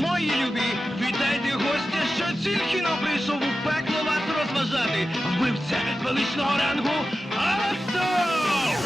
Мої любі, вітайте гостя, що тільки но прийшов у пекло вас розважати. Вбивця величного рангу Арастов!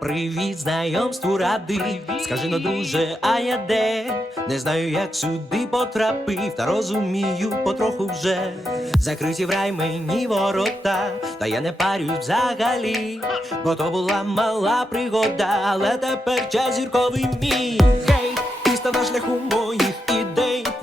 Привіт, знайомству радий. Скажи но, друже, а я де? Не знаю, як сюди потрапив, та розумію потроху вже. Закриті в рай мені ворота, та я не парюсь взагалі, бо то була мала пригода, але тепер час зірковий мій. Гей, ти став на шляху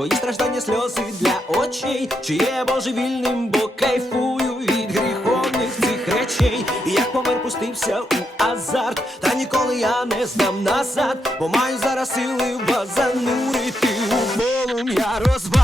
твої страждання, сльози для очей. Чи є я божевільним, бо кайфую від гріховних цих речей. І як помер пустився у азарт, та ніколи я не знам назад, бо маю зараз сили вас занурити у полум'я розваг.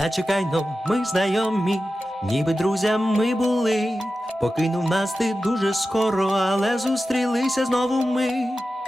Зачекай, но ми знайомі, ніби друзями були. Покинув нас ти дуже скоро, але зустрілися знову ми.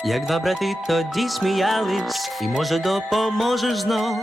Як два брати тоді сміялись, і може допоможеш знов.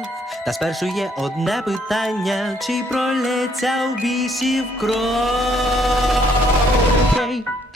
Та спершу є одне питання: чи пролється у бісів кров?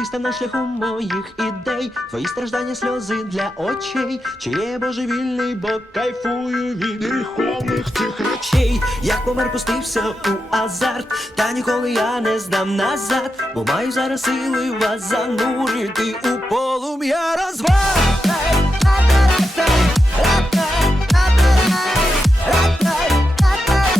Ти став на шляху моїх ідей, твої страждання, сльози для очей. Чи є божевільний, бо кайфую від гріховних цих речей. Як помер пустився у азарт, та ніколи я не здам назад, бо маю зараз сили вас занурити у полум'я розваг.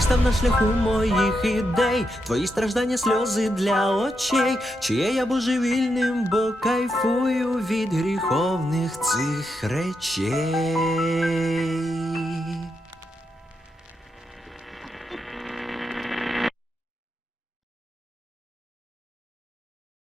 Став на шляху моїх ідей, твої страждання, сльози для очей. Чи є я божевільним, бо кайфую від гріховних цих речей.